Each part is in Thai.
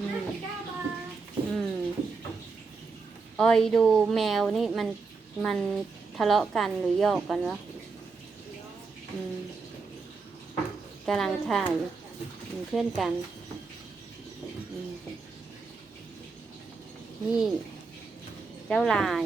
อืมอืมออยดูแมวนี่มันมันทะเลาะกันหรือหยอกกันวะอืมกำลังถ่ายเป็นเพื่อนกันอืมนี่ เจ้าลาย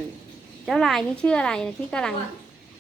เจ้าลายนี่ชื่ออะไรนะที่กำลัง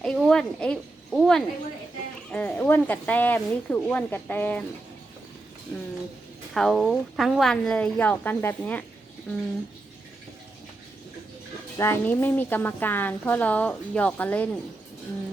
ไอ้อ้วน ไอ้อ้วนไอ้มือไอ้แต้มเอออ้วนกับแต้มนี่คืออ้วนกับแต้ม อืม เขาทั้งวันเลยหยอกกันแบบเนี้ย อืมรายนี้ไม่มีกรรมการ เพราะเราหยอกกันเล่น อืม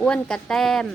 อ้วนกับแต้ม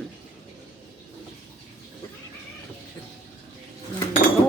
โอ้โห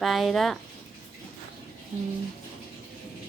ไปแล้ว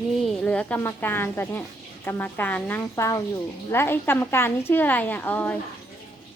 นี่เหลือกรรมการตอนเนี้ย กรรมการนั่งเฝ้าอยู่ แล้วไอ้กรรมการนี่ชื่ออะไรอะออย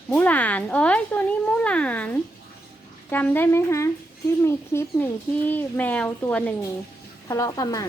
มูหลานเอ้ยตัวนี้มูหล จำได้ไหมฮะที่มีคลิปหนึ่งที่แมวตัวหนึ่งทะเลาะกับหมา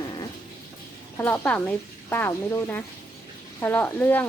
ทะเลาะเปล่าไม่เปล่าไม่รู้นะ ทะเลาะเรื่อง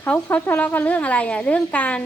เขาเขาทะเลาะกันเรื่องอะไรอะเรื่องการ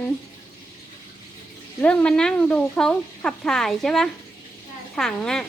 เรื่องมานั่งดูเขาขับถ่ายใช่ปะถังอะ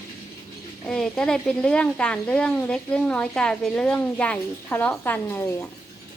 เออก็เลยเป็นเรื่องการเรื่องเล็กเรื่องน้อยกลายเป็นเรื่องใหญ่ทะเลาะกันเลยอะ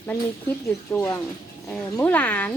มันมีคลิปอยู่ตัวงเออมูหลาน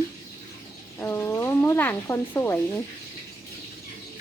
โอ้มูหลานคนสวยนี่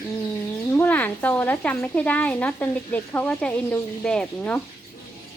อืมมูหลานโตแล้วจำไม่ค่อยได้เนาะตอนเด็กๆเขาก็จะเอ็นดูอีแบบเนาะ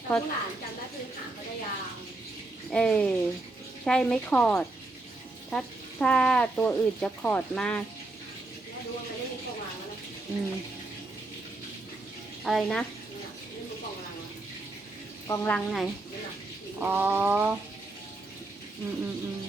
พอหลานจำได้คือขาเขาได้ยาวเออใช่ไม่ขอด ถ้าถ้าตัวอื่นจะขอดมากดูว่ามันไม่มีกล่องลังแล้วนะอืม อะไรนะนี่น่ะไม่มีกล่องลังแล้วกองรังไหน นี่นะอ๋อ อืมอืมอืม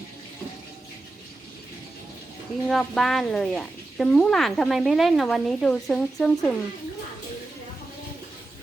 วิ่งรอบบ้านเลยอะ่ะ แต่มูหลานทำไมไม่เล่นนะวันนี้ดูซึ้งซึ้งซึม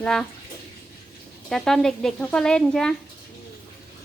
ล่ะแต่ตอนเด็กๆเขาก็เล่นใช่ไหม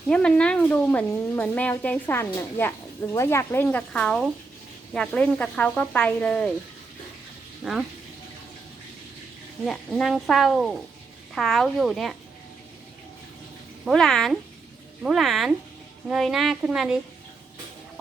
เนี่ยมันนั่งดูเหมือนเหมือนแมวใจสั่นอะอยากหรือว่าอยากเล่นกับเขา อยากเล่นกับเขาก็ไปเลยเนาะเนี่ยนั่งเฝ้าเท้าอยู่เนี่ยหมูหลานหมูหลาน เงยหน้าขึ้นมาดิ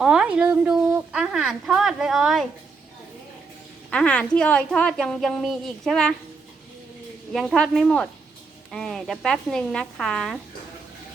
อ๋อยลืมดูอาหารทอดเลยออย อาหารที่ออยทอดยังยังมีอีกใช่ปะยังทอดไม่หมดเออเดี๋ยวแป๊บหนึ่งนะคะ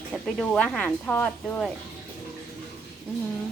เดี๋ยวไปดูอาหารทอดด้วย อือหือ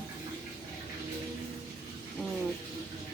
อืม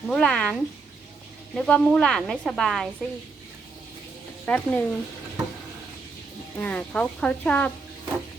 มูหลาน นึกว่ามูหลานไม่สบายสิ แป๊บหนึ่งอ่าเขาเขาชอบ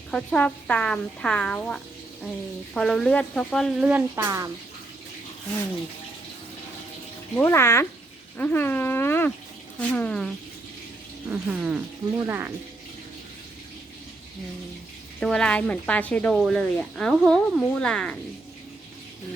เขาชอบตามเท้าอะอพอเราเลื่อนเขาก็เลื่อนตาม อืม หมูหลานอือหืออือหืออือหือมูหลานตัวลายเหมือนปลาเชโดเลยอะ เอ้าโหมูหลาน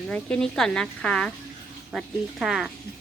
ไว้แค่นี้ก่อนนะคะ สวัสดีค่ะ